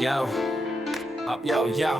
yo up yo yo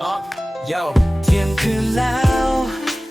up yo เที่ยงคืนแล้ว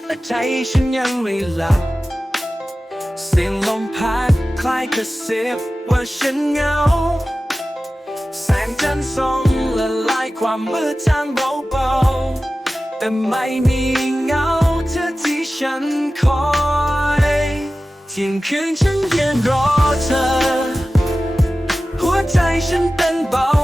แต่ใจฉันยังไม่หลับ เสียงลมพัดคล้ายกระซิบว่าฉันเหงา แสงจันทร์ส่องละลายความมืดจางเบาๆแต่ไม่มีเงาเธอที่ฉันคอยเที่ยงคืนฉันยืนรอเธอ หัวใจฉันเต้นเบา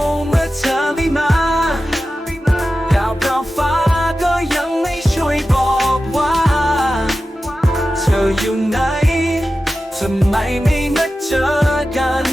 ไมไม่มาเจอกัน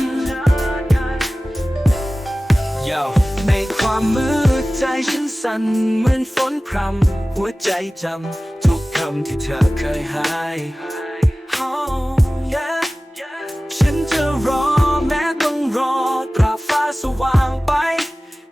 Yo ในความมืดใจฉันสั่นเหมือนฝนพรำหัวใจจำทุกคำที่เธอเคยให้ Oh, yeah. ฉันจะรอแม้ต้องรอตราฟ้าสว่างไป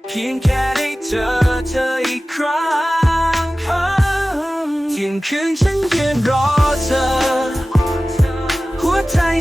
เพียงแค่ได้เจอเธออีกครั้งเที่ยงคืนฉัน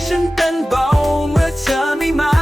ฉันเต้นเบาเมื่อเธอไม่มา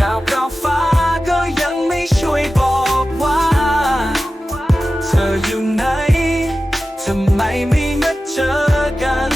ดาวกราฟ้าก็ยังไม่ช่วยบอกว่า เธออยู่ไหนทำไมไม่มาเจอกัน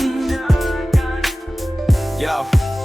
Yo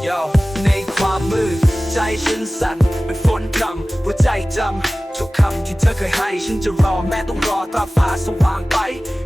Yo ในความมืดใจฉันสั่นเป็นฝนพรำหัวใจจำทุกคำที่เธอเคยให้ ฉันจะรอแม้ต้องรอตาฟ้าสว่างไป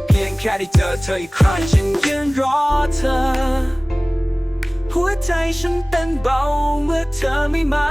เพียงแค่ได้เจอเธออีกครั้งฉันยืนรอเธอ ใจฉันเต้นเบาเมื่อเธอไม่มา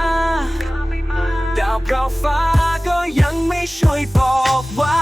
ดาวเกาฟ้าก็ยังไม่ช่วยบอกว่า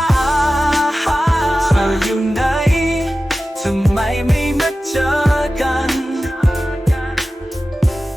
เธออยู่ไหนทำไมไม่มาเจอกัน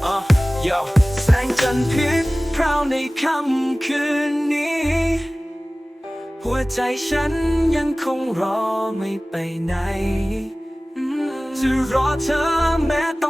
อะ yo แสงจันทร์พิษพราวในค่ำคืนนี้ หัวใจฉันยังคงรอไม่ไปไหนจะรอเธอแม้ต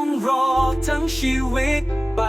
ชีวิตไป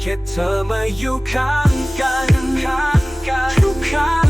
แค่เธอมาอยู่ข้างกันข้างกันทุกครั้ง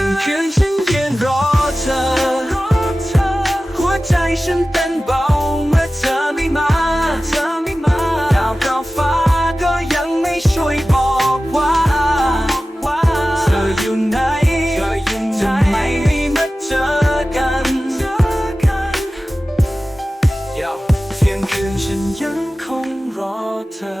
เธอ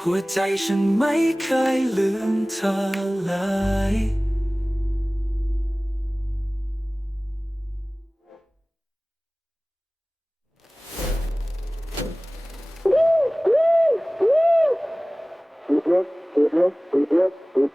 หัวใจฉันไม่เคยลืมเธอเลย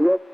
ที่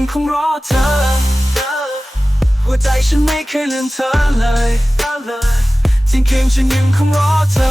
ยังคงรอเธอ หัวใจฉันไม่เคยลืมเธอเลยที่คืนฉันยังคงรอเธอ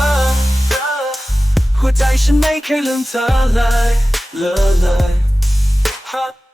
หัวใจฉันไม่เคยลืมเธอเลย เลยเลย